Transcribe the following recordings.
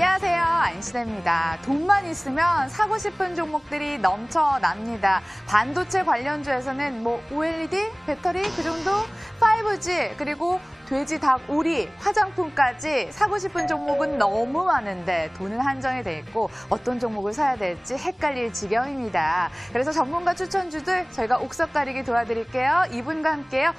안녕하세요. 안신혜입니다. 돈만 있으면 사고 싶은 종목들이 넘쳐납니다. 반도체 관련주에서는 뭐 OLED, 배터리 그 정도, 5G 그리고 돼지, 닭, 오리, 화장품까지 사고 싶은 종목은 너무 많은데 돈은 한정이 돼 있고 어떤 종목을 사야 될지 헷갈릴 지경입니다. 그래서 전문가 추천주들 저희가 옥석 가리기 도와드릴게요. 이분과 함께요.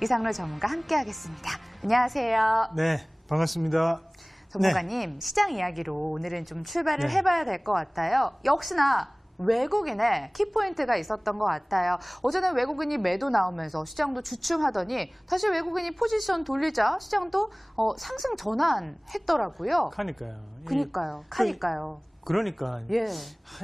이상로 전문가 함께하겠습니다. 안녕하세요. 네, 반갑습니다. 전문가님, 시장 이야기로 오늘은 좀 출발을 네. 해봐야 될 것 같아요. 역시나 외국인의 키포인트가 있었던 것 같아요. 어제는 외국인이 매도 나오면서 시장도 주춤하더니 다시 외국인이 포지션 돌리자 시장도 어, 상승 전환했더라고요. 하니까요. 그니까요. 카니까요. 그러니까 예.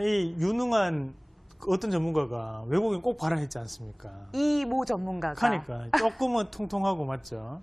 이 유능한 그 어떤 전문가가 외국인 꼭 봐라 했지 않습니까? 이 모 전문가가. 하니까 조금은 통통하고 맞죠.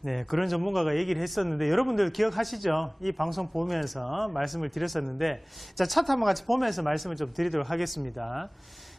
네, 그런 전문가가 얘기를 했었는데 여러분들 기억하시죠? 이 방송 보면서 말씀을 드렸었는데 자, 차트 한번 같이 보면서 말씀을 좀 드리도록 하겠습니다.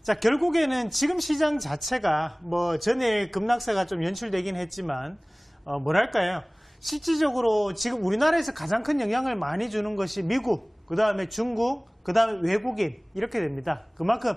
자, 결국에는 지금 시장 자체가 뭐 전일 급락세가 좀 연출되긴 했지만 어, 뭐랄까요? 실질적으로 지금 우리나라에서 가장 큰 영향을 많이 주는 것이 미국, 그 다음에 중국, 그 다음에 외국인 이렇게 됩니다. 그만큼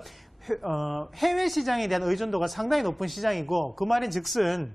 해- 어, 해외 시장에 대한 의존도가 상당히 높은 시장이고 그 말인 즉슨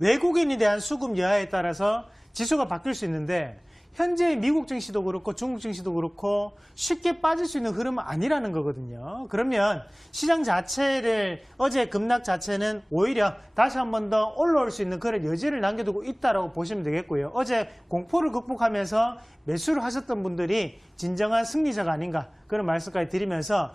외국인에 대한 수급 여하에 따라서 지수가 바뀔 수 있는데 현재 미국 증시도 그렇고 중국 증시도 그렇고 쉽게 빠질 수 있는 흐름은 아니라는 거거든요. 그러면 시장 자체를 어제 급락 자체는 오히려 다시 한 번 더 올라올 수 있는 그런 여지를 남겨두고 있다라고 보시면 되겠고요. 어제 공포를 극복하면서 매수를 하셨던 분들이 진정한 승리자가 아닌가 그런 말씀까지 드리면서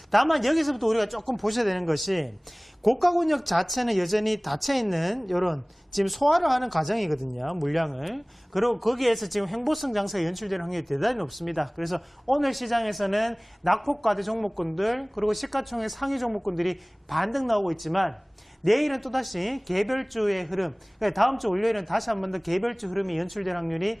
다만 여기서부터 우리가 조금 보셔야 되는 것이 고가권역 자체는 여전히 닫혀 있는 이런 지금 소화를 하는 과정이거든요. 물량을. 그리고 거기에서 지금 행보성 장세가 연출되는 확률이 대단히 높습니다. 그래서 오늘 시장에서는 낙폭과대 종목군들 그리고 시가총액 상위 종목군들이 반등 나오고 있지만 내일은 또다시 개별주의 흐름, 그러니까 다음 주 월요일은 다시 한 번 더 개별주 흐름이 연출될 확률이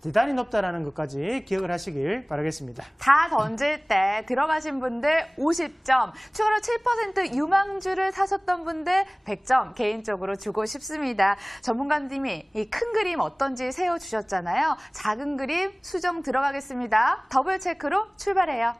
대단히 높다라는 것까지 기억을 하시길 바라겠습니다. 다 던질 때 들어가신 분들 50점, 추가로 7% 유망주를 사셨던 분들 100점 개인적으로 주고 싶습니다. 전문가님이 이 큰 그림 어떤지 세워주셨잖아요. 작은 그림 수정 들어가겠습니다. 더블 체크로 출발해요.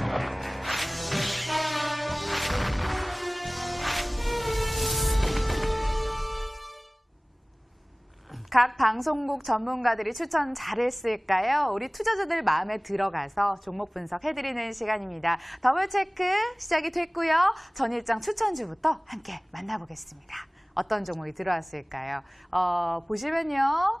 각 방송국 전문가들이 추천 잘했을까요? 우리 투자자들 마음에 들어가서 종목 분석해드리는 시간입니다. 더블 체크 시작이 됐고요. 전일장 추천주부터 함께 만나보겠습니다. 어떤 종목이 들어왔을까요? 어, 보시면요.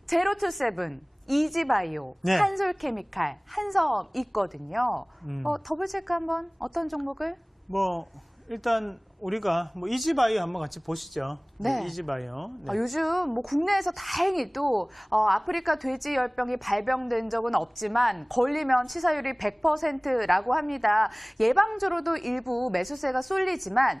제로투세븐, 이지바이오, 네. 한솔케미칼, 한섬 있거든요. 음. 어, 더블 체크 한번 어떤 종목을? 뭐 일단 우리가 뭐 이지바이오 한번 같이 보시죠. 네. 이지바이오. 네. 아, 요즘 뭐 국내에서 다행히 또 어, 아프리카 돼지 열병이 발병된 적은 없지만 걸리면 치사율이 100%라고 합니다. 예방주로도 일부 매수세가 쏠리지만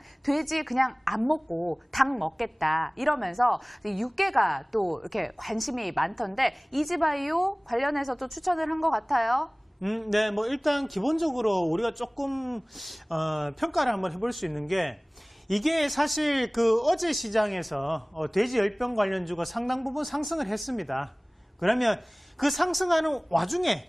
돼지 그냥 안 먹고 닭 먹겠다 이러면서 이 육계가 또 이렇게 관심이 많던데 이지바이오 관련해서도 추천을 한 것 같아요. 음, 네, 뭐 일단 기본적으로 우리가 조금 어, 평가를 한번 해볼 수 있는 게 이게 사실 그 어제 시장에서 어, 돼지 열병 관련주가 상당 부분 상승을 했습니다. 그러면 그 상승하는 와중에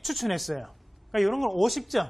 추천했어요. 그러니까 이런 건 50점.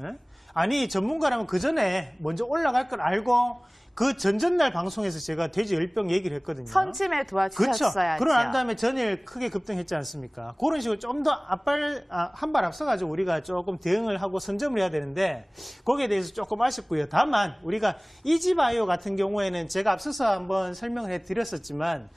예? 아니 전문가라면 그 전에 먼저 올라갈 걸 알고 그 전전날 방송에서 제가 돼지 열병 얘기를 했거든요. 선침에 그렇죠. 도와주셨어야죠. 그러고 난 다음에 전일 크게 급등했지 않습니까? 그런 식으로 좀 더 앞발, 아, 한발 앞서가지고 우리가 조금 대응을 하고 선점을 해야 되는데 거기에 대해서 조금 아쉽고요. 다만 우리가 이지바이오 같은 경우에는 제가 앞서서 한번 설명을 해드렸었지만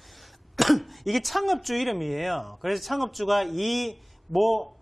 이게 창업주 이름이에요. 그래서 창업주가 이모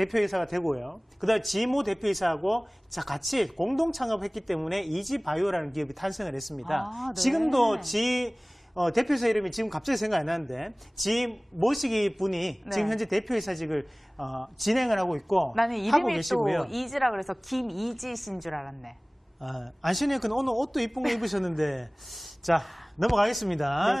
대표이사가 되고요. 그 다음에 지모 대표이사하고 자, 같이 공동 창업했기 때문에 이지바이오라는 기업이 탄생을 했습니다. 아, 네. 지금도 지 어, 대표이사 이름이 지금 갑자기 생각이 안 나는데 지 모시기 분이 네. 지금 현재 대표이사직을 어, 진행을 하고 있고 나는 하고 이름이 계시고요. 또 이지라 그래서 김이지신 줄 알았네. 아, 안신혜는 오늘 옷도 이쁜 거 입으셨는데 자 넘어가겠습니다. 네,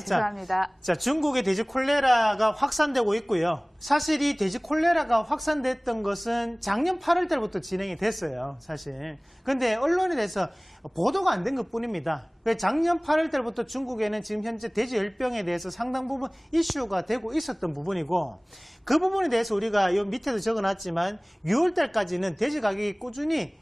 자, 죄송합니다. 자, 중국의 돼지 콜레라가 확산되고 있고요. 사실 이 돼지 콜레라가 확산됐던 것은 작년 8월 달부터 진행이 됐어요. 사실. 근데 언론에 대해서 보도가 안 된 것 뿐입니다. 그래서 작년 8월 달부터 중국에는 지금 현재 돼지 열병에 대해서 상당 부분 이슈가 되고 있었던 부분이고 그 부분에 대해서 우리가 이 밑에도 적어놨지만 6월 달까지는 돼지 가격이 꾸준히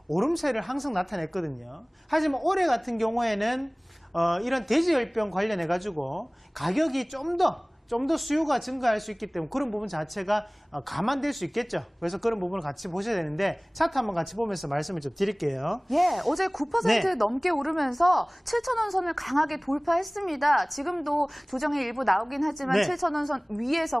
오름세를 항상 나타냈거든요. 하지만 올해 같은 경우에는 어, 이런 돼지열병 관련해 가지고 가격이 좀 더 좀 더 수요가 증가할 수 있기 때문에 그런 부분 자체가 어, 감안될 수 있겠죠. 그래서 그런 부분을 같이 보셔야 되는데 차트 한번 같이 보면서 말씀을 좀 드릴게요. 예, 어제 9% 네. 넘게 오르면서 7,000원 선을 강하게 돌파했습니다. 지금도 조정이 일부 나오긴 하지만 네. 7,000원 선 위에서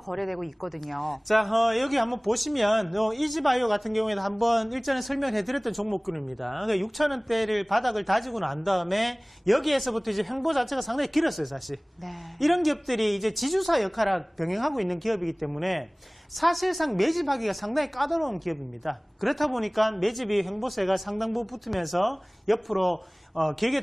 거래되고 있거든요. 자, 어, 여기 한번 보시면 어, 이지바이오 같은 경우에는 한번 일전에 설명해 드렸던 종목군입니다. 그러니까 6,000원대를 바닥을 다지고 난 다음에 여기에서부터 이제 횡보 자체가 상당히 길었어요, 사실. 네. 이런 기업들이 이제 지주사 역할을 병행하고 있는 기업이기 때문에 사실상 매집하기가 상당히 까다로운 기업입니다. 그렇다 보니까 매집이 횡보세가 상당 부분 붙으면서 옆으로 어, 길게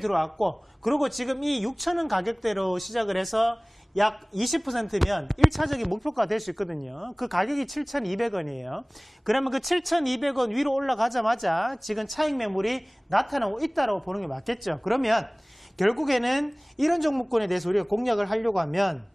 들어왔고 그리고 지금 이 6천원 가격대로 시작을 해서 약 20%면 1차적인 목표가 될 수 있거든요. 그 가격이 7,200원이에요. 그러면 그 7,200원 위로 올라가자마자 지금 차익 매물이 나타나고 있다고 보는 게 맞겠죠. 그러면 결국에는 이런 종목군에 대해서 우리가 공략을 하려고 하면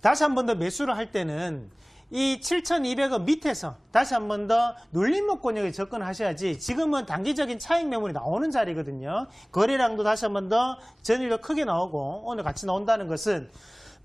다시 한 번 더 매수를 할 때는 이 7,200원 밑에서 다시 한 번 더 눌림목 권역에 접근하셔야지 지금은 단기적인 차익 매물이 나오는 자리거든요. 거래량도 다시 한 번 더 전일도 크게 나오고 오늘 같이 나온다는 것은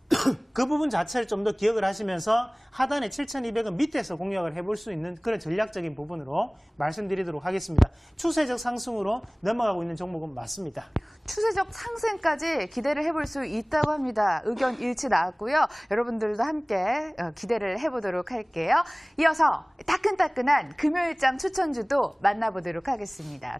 그 부분 자체를 좀 더 기억을 하시면서 하단에 7,200원 밑에서 공략을 해볼 수 있는 그런 전략적인 부분으로 말씀드리도록 하겠습니다. 추세적 상승으로 넘어가고 있는 종목은 맞습니다. 추세적 상승까지 기대를 해볼 수 있다고 합니다. 의견 일치 나왔고요. 여러분들도 함께 어, 기대를 해보도록 할게요. 이어서 따끈따끈한 금요일장 추천주도 만나보도록 하겠습니다.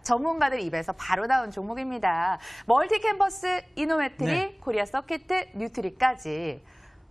전문가들 입에서 바로 나온 종목입니다. 멀티캠퍼스, 이노메트리, 네. 코리아 서키트, 뉴트리까지.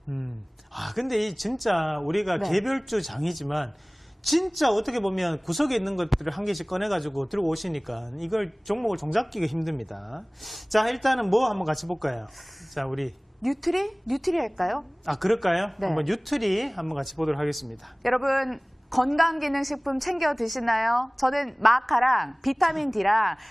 음. 아, 근데 이 진짜 우리가 네. 개별주 장이지만 진짜 어떻게 보면 구석에 있는 것들을 한 개씩 꺼내가지고 들어오시니까 이걸 종목을 종잡기가 힘듭니다. 자, 일단은 뭐 한번 같이 볼까요? 자, 우리. 뉴트리? 뉴트리 할까요? 아, 그럴까요? 네. 한번 뉴트리 한번 같이 보도록 하겠습니다. 여러분 건강기능식품 챙겨 드시나요? 저는 마카랑 비타민 D랑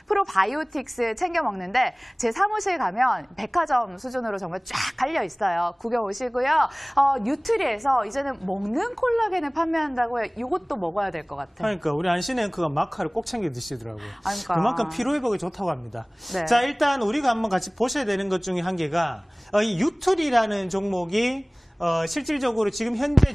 프로바이오틱스 챙겨 먹는데 제 사무실 가면 백화점 수준으로 정말 쫙 깔려 있어요. 구경 오시고요. 어, 뉴트리에서 이제는 먹는 콜라겐을 판매한다고 해요. 이것도 먹어야 될 것 같아요. 그러니까 우리 안신앵크가 마카를 꼭 챙겨 드시더라고요. 아, 그러니까. 그만큼 피로회복에 좋다고 합니다. 네. 자, 일단 우리가 한번 같이 보셔야 되는 것 중에 한 개가 어, 이 유툴이라는 종목이 어, 실질적으로 지금 현재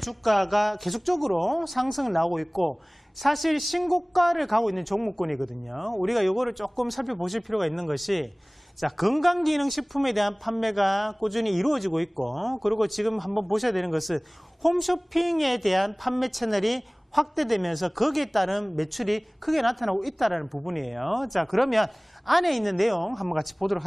주가가 계속적으로 상승을 나오고 있고 사실 신고가를 가고 있는 종목군이거든요. 우리가 이거를 조금 살펴보실 필요가 있는 것이 자, 건강기능식품에 대한 판매가 꾸준히 이루어지고 있고 그리고 지금 한번 보셔야 되는 것은 홈쇼핑에 대한 판매 채널이 확대되면서 거기에 따른 매출이 크게 나타나고 있다는 부분이에요. 자, 그러면 안에 있는 내용 한번 같이 보도록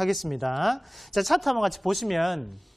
하겠습니다. 자, 차트 한번 같이 보시면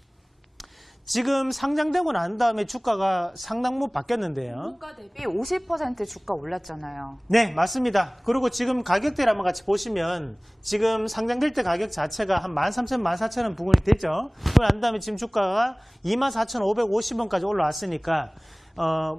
지금 상장되고 난 다음에 주가가 상당부 바뀌었는데요. 주가 대비 50% 주가 올랐잖아요. 네, 맞습니다. 그리고 지금 가격대를 한번 같이 보시면 지금 상장될 때 가격 자체가 한 13,000, 14,000원 부근이 됐죠. 그난 다음에 지금 주가가 24,550원까지 올라왔으니까 어,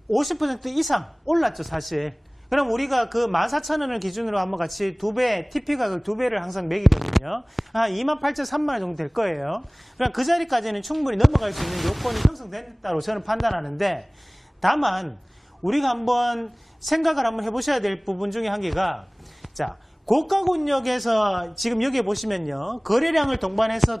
뭐50% 이상 올랐죠, 사실. 그럼 우리가 그 14,000원을 기준으로 한번 같이 두 배, TP 가격 두 배를 항상 매기거든요. 한 28,300만 원 정도 될 거예요. 그럼 그 자리까지는 충분히 넘어갈 수 있는 요건이 형성됐다고 저는 판단하는데 다만 우리가 한번 생각을 한번 해보셔야 될 부분 중에 한 개가 자 고가군역에서 지금 여기 보시면요 거래량을 동반해서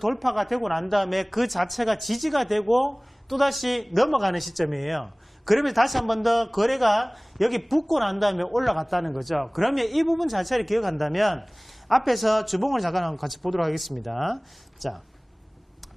돌파가 되고 난 다음에 그 자체가 지지가 되고 또다시 넘어가는 시점이에요. 그러면 다시 한 번 더 거래가 여기 붙고 난 다음에 올라갔다는 거죠. 그러면 이 부분 자체를 기억한다면 앞에서 주봉을 잠깐 한번 같이 보도록 하겠습니다. 자,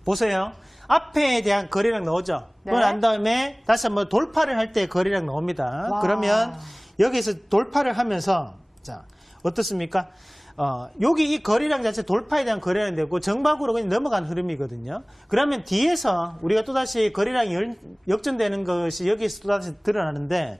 보세요. 앞에 대한 거래량 나오죠. 네. 그걸 난 다음에 다시 한번 돌파를 할 때 거래량 나옵니다. 와. 그러면 여기서 돌파를 하면서 자 어떻습니까? 어, 여기 이 거래량 자체 돌파에 대한 거래량 되고 정박으로 그냥 넘어간 흐름이거든요. 그러면 뒤에서 우리가 또다시 거래량이 열- 역전되는 것이 여기서 또다시 드러나는데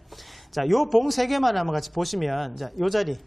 자, 요 봉 세 개만 한번 같이 보시면 자, 요 자리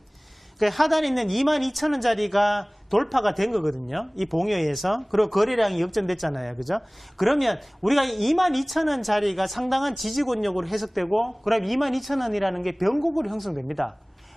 그 하단에 있는 22,000원짜리가 돌파가 된 거거든요. 이 봉에 의해서. 그리고 거래량이 역전됐잖아요. 그죠? 그러면 우리가 22,000원짜리가 상당한 지지권력으로 해석되고 그럼 22,000원이라는 게 변곡으로 형성됩니다.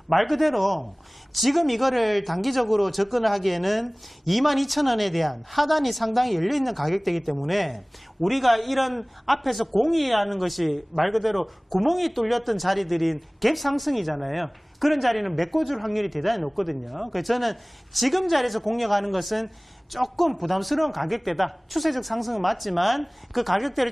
말 그대로 지금 이거를 단기적으로 접근을 하기에는 22,000원에 대한 하단이 상당히 열려있는 가격대이기 때문에 우리가 이런 앞에서 공이라는 것이 말 그대로 구멍이 뚫렸던 자리들인 갭 상승이잖아요. 그런 자리는 메꿔줄 확률이 대단히 높거든요. 그래서 저는 지금 자리에서 공략하는 것은 조금 부담스러운 가격대다. 추세적 상승은 맞지만 그 가격대를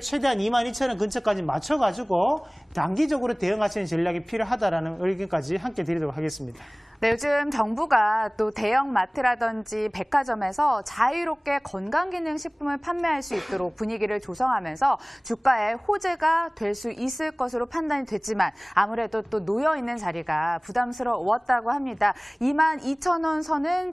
최대한 22,000원 근처까지 맞춰가지고 단기적으로 대응하시는 전략이 필요하다라는 의견까지 함께 드리도록 하겠습니다. 네, 요즘 정부가 또 대형 마트라든지 백화점에서 자유롭게 건강기능식품을 판매할 수 있도록 분위기를 조성하면서 주가에 호재가 될 수 있을 것으로 판단이 됐지만 아무래도 또 놓여있는 자리가 부담스러웠다고 합니다. 22,000원 선은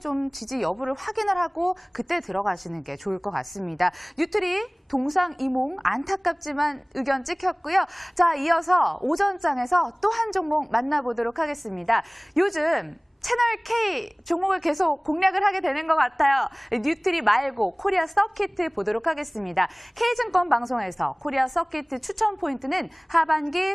좀 지지 여부를 확인을 하고 그때 들어가시는 게 좋을 것 같습니다. 뉴트리 동상이몽 안타깝지만 의견 찍혔고요. 자, 이어서 오전장에서 또 한 종목 만나보도록 하겠습니다. 요즘 채널 K 종목을 계속 공략을 하게 되는 것 같아요. 뉴트리 말고 코리아 서킷 보도록 하겠습니다. K증권 방송에서 코리아 서킷 추천 포인트는 하반기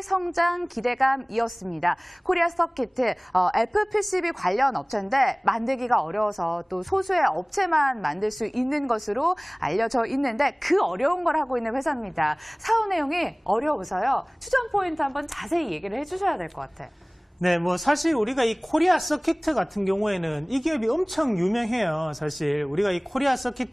성장 기대감이었습니다. 코리아 서킷 어, FPCB 관련 업체인데 만들기가 어려워서 또 소수의 업체만 만들 수 있는 것으로 알려져 있는데 그 어려운 걸 하고 있는 회사입니다. 사업 내용이 어려워서요. 추천 포인트 한번 자세히 얘기를 해주셔야 될 것 같아요. 네, 뭐 사실 우리가 이 코리아 서킷 같은 경우에는 이 기업이 엄청 유명해요. 사실 우리가 이 코리아 서킷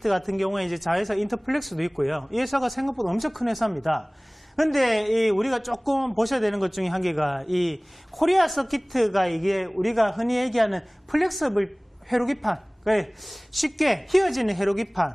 같은 경우에 이제 자회사 인터플렉스도 있고요. 이 회사가 생각보다 엄청 큰 회사입니다. 근데 이 우리가 조금 보셔야 되는 것 중에 한 개가 이 코리아 서킷가 이게 우리가 흔히 얘기하는 flexible 회로기판. 쉽게 휘어지는 회로기판.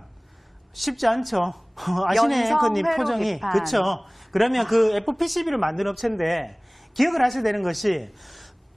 쉽지 않죠. 아시네, 앵커님 표정이. 그렇죠. 그러면 그 FPCB를 만든 업체인데 기억을 하셔야 되는 것이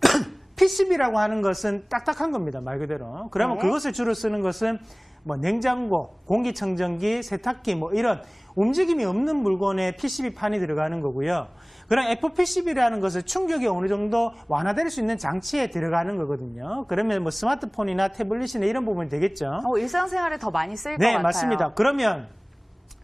PCB라고 하는 것은 딱딱한 겁니다. 말 그대로. 그러면 네. 그것을 주로 쓰는 것은 뭐 냉장고, 공기청정기, 세탁기 뭐 이런 움직임이 없는 물건에 PCB 판이 들어가는 거고요. 그런 FPCB라는 것은 충격이 어느 정도 완화될 수 있는 장치에 들어가는 거거든요. 그러면 뭐 스마트폰이나 태블릿이나 이런 부분이 되겠죠. 어, 일상생활에 더 많이 쓸것 네, 같아요. 맞습니다. 그러면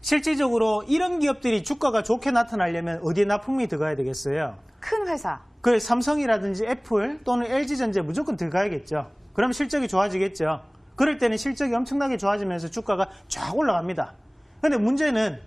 실질적으로 이런 기업들이 주가가 좋게 나타나려면 어디에 납품이 들어가야 되겠어요? 큰 회사. 그 삼성이라든지 애플 또는 LG전자 무조건 들어가야겠죠. 그럼 실적이 좋아지겠죠. 그럴 때는 실적이 엄청나게 좋아지면서 주가가 쫙 올라갑니다. 근데 문제는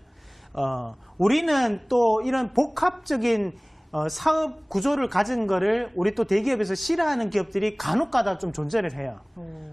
어, 우리는 또 이런 복합적인 어, 사업 구조를 가진 거를 우리 또 대기업에서 싫어하는 기업들이 간혹가다 좀 존재를 해요.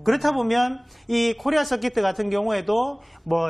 그렇다 보면 이 코리아 서킷 같은 경우에도 뭐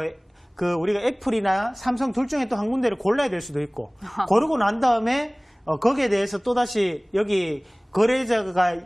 그 우리가 애플이나 삼성 둘 중에 또 한 군데를 골라야 될 수도 있고 고르고 난 다음에 어, 거기에 대해서 또다시 여기 거래자가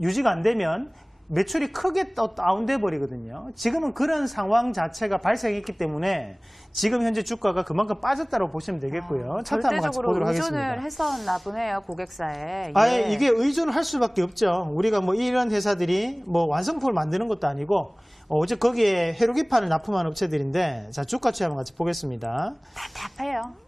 유지가 안 되면 매출이 크게 또 다운돼 버리거든요. 지금은 그런 상황 자체가 발생했기 때문에 지금 현재 주가가 그만큼 빠졌다고 보시면 되겠고요. 차트 한번 같이 절대적으로 보도록 의존을 하겠습니다. 했었나 보네요, 고객사에. 아예 예. 이게 의존을 할 수밖에 없죠. 우리가 뭐 이런 회사들이 뭐 완성품을 만드는 것도 아니고 어, 어제 거기에 해로기판을 납품한 업체들인데 자 주가추 한번 같이 보겠습니다. 답답해요.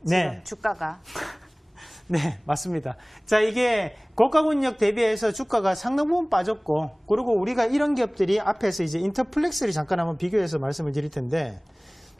네. 주가가. 네, 맞습니다. 자, 이게 고가군력 대비해서 주가가 상당 부분 빠졌고, 그리고 우리가 이런 기업들이 앞에서 이제 인터플렉스를 잠깐 한번 비교해서 말씀을 드릴 텐데,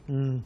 음,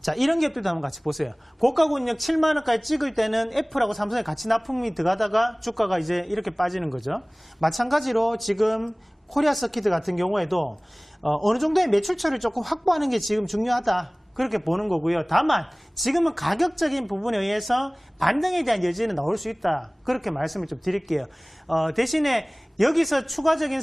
자, 이런 기업들도 한번 같이 보세요. 고가군력 7만원까지 찍을 때는 애플하고 삼성에 같이 납품이 들어가다가 주가가 이제 이렇게 빠지는 거죠. 마찬가지로 지금 코리아 서킷 같은 경우에도 어, 느 정도의 매출처를 조금 확보하는 게 지금 중요하다. 그렇게 보는 거고요. 다만 지금은 가격적인 부분에 의해서 반등에 대한 여지는 나올 수 있다. 그렇게 말씀을 좀 드릴게요. 어, 대신에 여기서 추가적인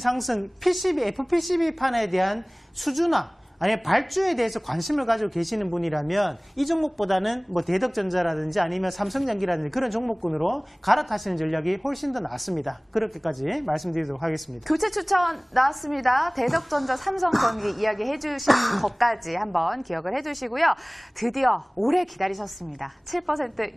상승, PCB, FPCB 판에 대한 수주나 아니면 발주에 대해서 관심을 가지고 계시는 분이라면 이 종목보다는 뭐 대덕전자라든지 아니면 삼성전기라든지 그런 종목군으로 갈아타시는 전략이 훨씬 더 낫습니다. 그렇게까지 말씀드리도록 하겠습니다. 교체 추천 나왔습니다. 대덕전자 삼성전기 이야기 해주신 것까지 한번 기억을 해주시고요. 드디어 오래 기다리셨습니다. 7%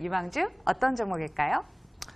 유망주 어떤 종목일까요?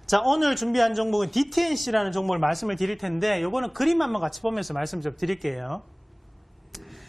자, 오늘 준비한 종목은 DTNC라는 종목을 말씀을 드릴 텐데, 요거는 그림 한번 같이 보면서 말씀 좀 드릴게요.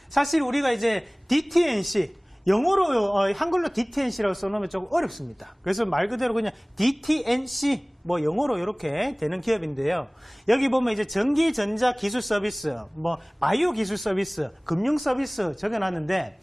사실 우리가 이제 DTNC, 영어로 어, 한글로 DTNC라고 써놓으면 조금 어렵습니다. 그래서 말 그대로 그냥 DTNC 뭐 영어로 이렇게 되는 기업인데요. 여기 보면 이제 전기 전자 기술 서비스, 뭐 바이오 기술 서비스, 금융 서비스 적어놨는데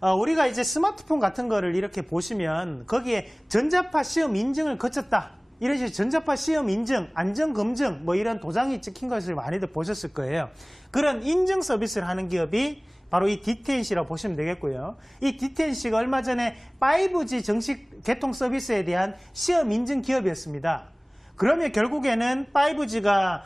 어, 우리가 이제 스마트폰 같은 거를 이렇게 보시면 거기에 전자파 시험 인증을 거쳤다. 이런 식으로 전자파 시험 인증, 안전 검증 뭐 이런 도장이 찍힌 것을 많이들 보셨을 거예요. 그런 인증 서비스를 하는 기업이 바로 이 DTNC라고 보시면 되겠고요. 이 DTNC가 얼마 전에 5G 정식 개통 서비스에 대한 시험 인증 기업이었습니다. 그러면 결국에는 5G가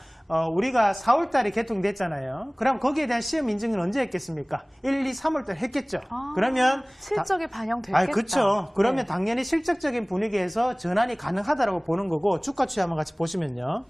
우리가 4월 달에 개통됐잖아요. 그럼 거기에 대한 시험 인증은 언제 했겠습니까? 1, 2, 3월 달 했겠죠. 아, 그러면 실적이 반영됐겠다. 아, 그렇죠. 그러면 네. 당연히 실적적인 분위기에서 전환이 가능하다라고 보는 거고 주가 추이 한번 같이 보시면요.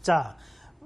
자,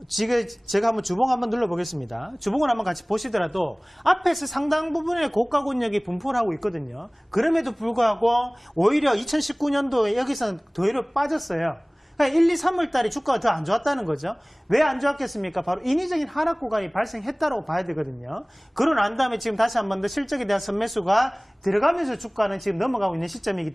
지금 제가 한번 주봉 한번 눌러보겠습니다. 주봉을 한번 같이 보시더라도 앞에서 상당 부분의 고가 권역이 분포를 하고 있거든요. 그럼에도 불구하고 오히려 2019년도에 여기서 더위로 빠졌어요. 그러니까 1, 2, 3월 달에 주가가 더 안 좋았다는 거죠. 왜 안 좋았겠습니까? 바로 인위적인 하락 구간이 발생했다고 봐야 되거든요. 그러고 난 다음에 지금 다시 한 번 더 실적에 대한 선매수가 들어가면서 주가는 지금 넘어가고 있는 시점이기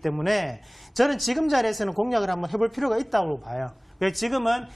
때문에 저는 지금 자리에서는 공략을 한번 해볼 필요가 있다고 봐요. 지금은 어,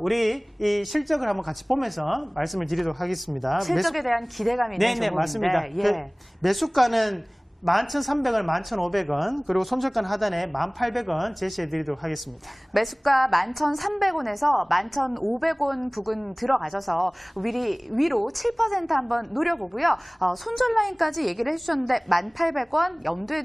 우리 이 실적을 한번 같이 보면서 말씀을 드리도록 하겠습니다. 실적에 대한 기대감이 있는 아, 네네 종목인데, 맞습니다. 예. 그 매수가는 11,300원, 11,500원, 그리고 손절가는 하단에 1,800원 제시해 드리도록 하겠습니다. 매수가 11,300원에서 11,500원 부근 들어가셔서 위리, 위로 7% 한번 노려보고요. 어, 손절 라인까지 얘기를 해주셨는데 1,800원 염두에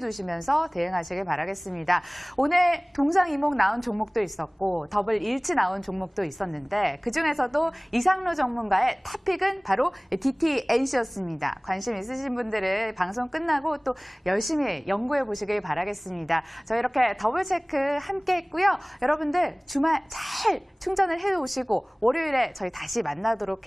두시면서 대응하시길 바라겠습니다. 오늘 동상이몽 나온 종목도 있었고 더블 일치 나온 종목도 있었는데 그중에서도 이상로 전문가의 top pick은 바로 디티앤씨였습니다. 관심 있으신 분들은 방송 끝나고 또 열심히 연구해 보시길 바라겠습니다. 저희 이렇게 더블 체크 함께 했고요. 여러분들 주말 잘 충전을 해 오시고 월요일에 저희 다시 만나도록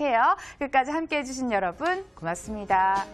해요. 끝까지 함께 해주신 여러분 고맙습니다.